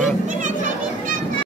Huh?